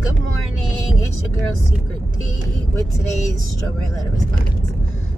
Good morning. It's your girl Seekret D with today's strawberry letter response.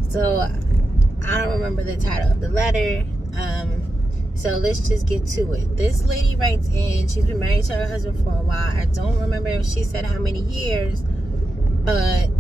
So I don't remember the title of the letter. Um, so let's just get to it. This lady writes in. She's been married to her husband for a while. I don't remember if she said how many years, but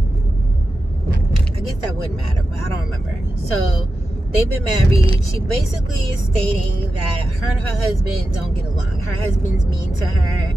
I guess that wouldn't matter. But I don't remember. So they've been married. She basically is stating that her and her husband don't get along. Her husband's mean to her.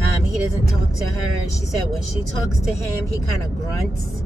Um, he doesn't talk to her. She said when she talks to him, he kind of grunts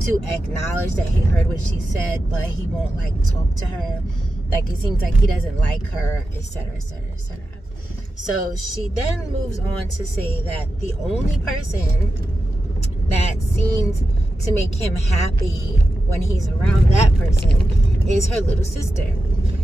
to acknowledge that he heard what she said, but he won't like talk to her. Like it seems like he doesn't like her, etc., etc., etc. So she then moves on to say that the only person that seems to make him happy when he's around that person is her little sister.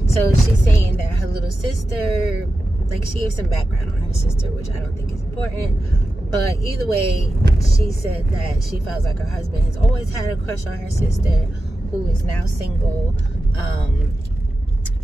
So she's saying that her little sister, like she gave some background on her sister, which I don't think is important. But either way, she said that she felt like her husband has always had a crush on her sister, who is now single. Um,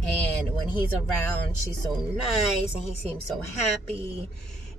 and when he's around, she's so nice and he seems so happy.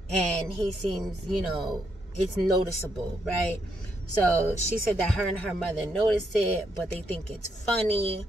And he seems, you know, it's noticeable, right? So she said that her and her mother noticed it, but they think it's funny.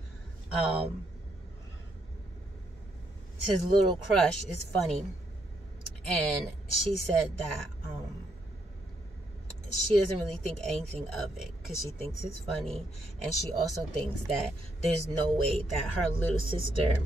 Um, his little crush is funny. And she said that um, she doesn't really think anything of it because she thinks it's funny. And she also thinks that there's no way that her little sister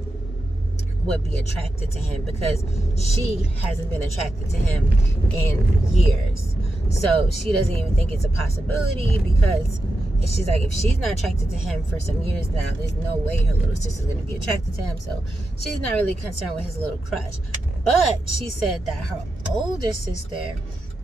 would be attracted to him because she hasn't been attracted to him in years. So she doesn't even think it's a possibility because she's like, if she's not attracted to him for some years now, there's no way her little sister's going to be attracted to him. So she's not really concerned with his little crush. But she said that her older sister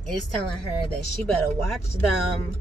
is telling her that she better watch them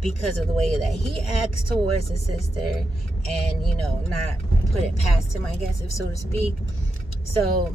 because of the way that he acts towards his sister and, you know, not put it past him, I guess, if so to speak. So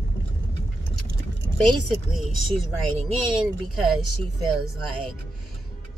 basically she's writing in because she feels like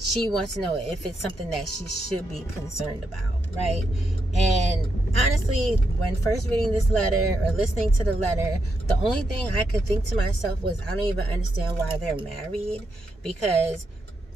she wants to know if it's something that she should be concerned about, right? And honestly, when first reading this letter or listening to the letter, the only thing I could think to myself was I don't even understand why they're married because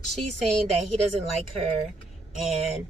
she's saying that he doesn't like her and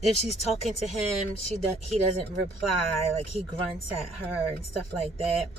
if she's talking to him, she do, he doesn't reply, like he grunts at her and stuff like that.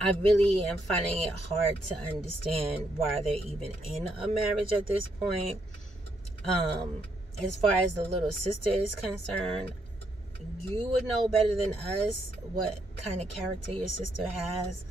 I really am finding it hard to understand why they're even in a marriage at this point. Um, as far as the little sister is concerned, you would know better than us what kind of character your sister has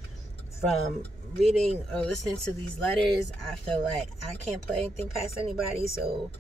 from reading or listening to these letters. I feel like I can't put anything past anybody, so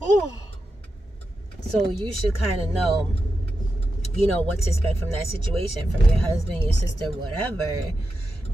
oh. so you should kind of know you know what to expect from that situation from your husband your sister whatever.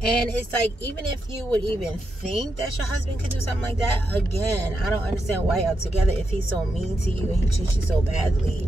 And it's like even if you would even think that your husband could do something like that again i don't understand why y'all together if he's so mean to you and he treats you so badly.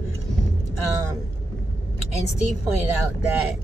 Um and steve pointed out that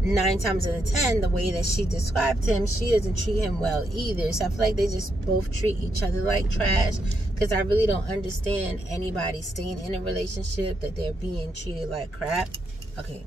nine times out of ten the way that she described him she doesn't treat him well either. So i feel like they just both treat each other like trash because I really don't understand anybody staying in a relationship that they're being treated like crap. Okay,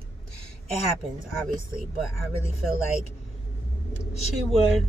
it happens, obviously, but I really feel like she would,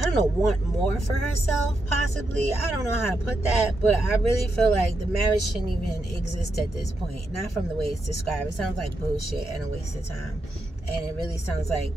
I don't know, want more for herself, possibly. I don't know how to put that, but I really feel like the marriage shouldn't even exist at this point. Not from the way it's described. It sounds like bullshit and a waste of time. And it really sounds like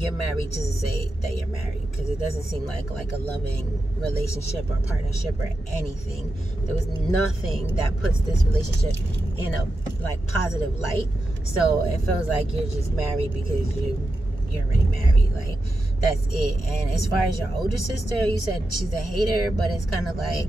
you're married just to say that you're married because it doesn't seem like like a loving relationship or partnership or anything. There was nothing that puts this relationship in a like positive light. So it feels like you're just married because you you're already married like that's it. And as far as your older sister you said she's a hater but it's kind of like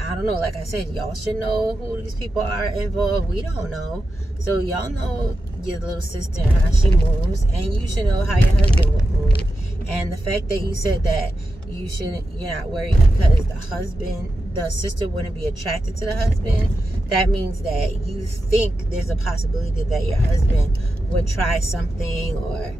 I don't know. Like I said, y'all should know who these people are involved. We don't know. So y'all know your little sister how she moves, and you should know how your husband would move. And the fact that you said that you shouldn't, you're not worried because the husband, the sister wouldn't be attracted to the husband. That means that you think there's a possibility that your husband would try something or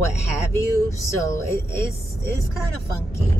what have you. So it, it's it's kind of funky.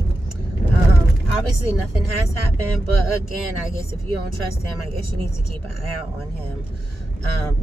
Um, obviously, nothing has happened, but again, I guess if you don't trust him, I guess you need to keep an eye out on him. Um,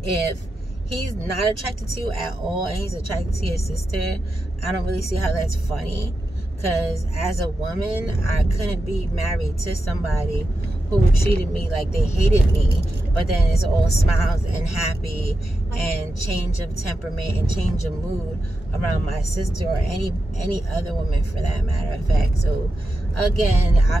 if he's not attracted to you at all and he's attracted to your sister, I don't really see how that's funny. Because as a woman, I couldn't be married to somebody who treated me like they hated me, but then it's all smiles and happy and change of temperament and change of mood around my sister or any any other woman for that matter of fact. So again, I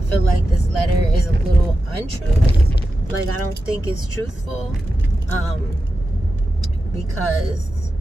feel like this letter is a little untrue. Like I don't think it's truthful. Um because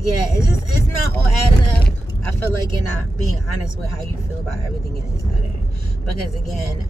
yeah, it's just it's not all adding up I feel like you're not being honest with how you feel about everything in this letter. Because again,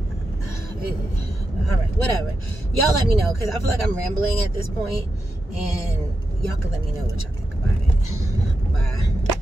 all right, whatever. Y'all let me know because I feel like I'm rambling at this point, and y'all can let me know what y'all think about it. Bye.